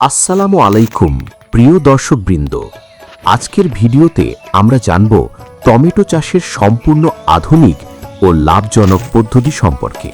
আসসালামু আলাইকুম, প্রিয় দর্শকবৃন্দ। আজকের ভিডিওতে আমরা জানব টমেটো চাষের সম্পূর্ণ আধুনিক ও লাভজনক পদ্ধতি সম্পর্কে।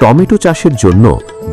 টমেটো চাষের জন্য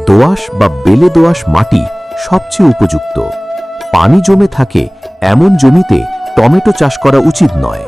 দোআঁশ বা বেলে দোআঁশ মাটি সবচেয়ে উপযুক্ত। পানি জমে থাকে এমন জমিতে টমেটো চাষ করা উচিত নয়।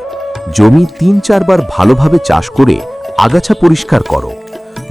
জমি তিন চারবার ভালোভাবে চাষ করে আগাছা পরিষ্কার করো।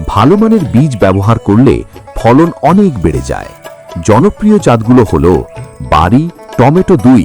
ভালো মানের বীজ ব্যবহার করলে ফলন অনেক বেড়ে যায়। জনপ্রিয় জাতগুলো হল বাড়ি, টমেটো দুই,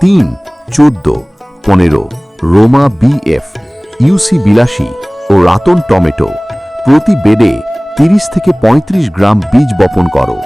তিন, চোদ্দ, পনেরো, রোমা বিএফ, ইউসি বিলাসী ও রাতন টমেটো। প্রতি বেডে তিরিশ থেকে ৩৫ গ্রাম বীজ বপন করো।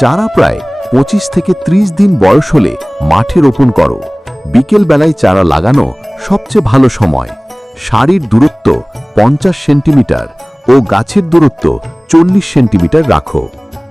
চারা প্রায় পঁচিশ থেকে ৩০ দিন বয়স হলে মাঠে রোপণ করো। বিকেল বেলায় চারা লাগানো সবচেয়ে ভালো সময়। শাড়ির দূরত্ব পঞ্চাশ সেন্টিমিটার ও গাছের দূরত্ব চল্লিশ সেন্টিমিটার রাখো।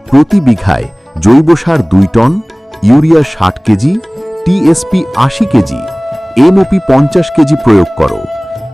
প্রতি বিঘায় জৈব সার দুই টন, ইউরিয়া ষাট কেজি, টিএসপি আশি কেজি, এমওপি পঞ্চাশ কেজি প্রয়োগ করো।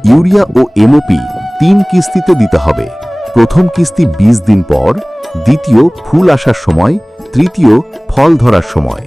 ইউরিয়া ও এমওপি তিন কিস্তিতে দিতে হবে। প্রথম কিস্তি ২০ দিন পর, দ্বিতীয় ফুল আসার সময়, তৃতীয় ফল ধরার সময়।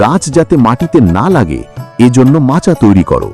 গাছ যাতে মাটিতে না লাগে, এজন্য মাচা তৈরি করো।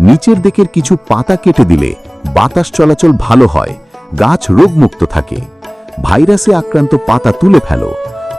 নিচের দিকের কিছু পাতা কেটে দিলে বাতাস চলাচল ভালো হয়, গাছ রোগমুক্ত থাকে। ভাইরাসে আক্রান্ত পাতা তুলে ফেলো।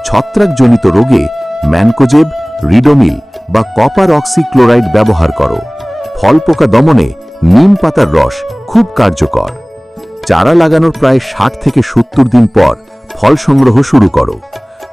ছত্রাকজনিত রোগে ম্যানকোজেব, রিডোমিল বা কপার অক্সিক্লোরাইড ব্যবহার করো। ফল পোকা দমনে নিম পাতার রস খুব কার্যকর। চারা লাগানোর প্রায় ষাট থেকে সত্তর দিন পর ফল সংগ্রহ শুরু করো।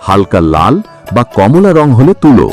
হালকা লাল বা কমলা রং হলে তুলো।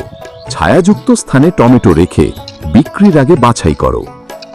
ছায়াযুক্ত স্থানে টমেটো রেখে বিক্রির আগে বাছাই করো।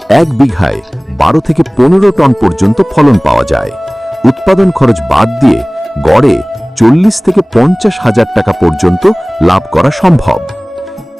এক বিঘায় বারো থেকে পনেরো টন পর্যন্ত ফলন পাওয়া যায়। উৎপাদন খরচ বাদ দিয়ে গড়ে চল্লিশ থেকে পঞ্চাশ হাজার টাকা পর্যন্ত লাভ করা সম্ভব।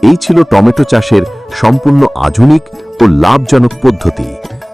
এই ছিল টমেটো চাষের সম্পূর্ণ আধুনিক ও লাভজনক পদ্ধতি।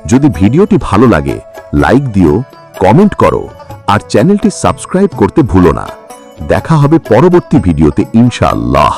যদি ভিডিওটি ভালো লাগে, লাইক দিও, কমেন্ট করো, আর চ্যানেলটি সাবস্ক্রাইব করতে ভুলো না। দেখা হবে পরবর্তী ভিডিওতে, ইনশাআল্লাহ।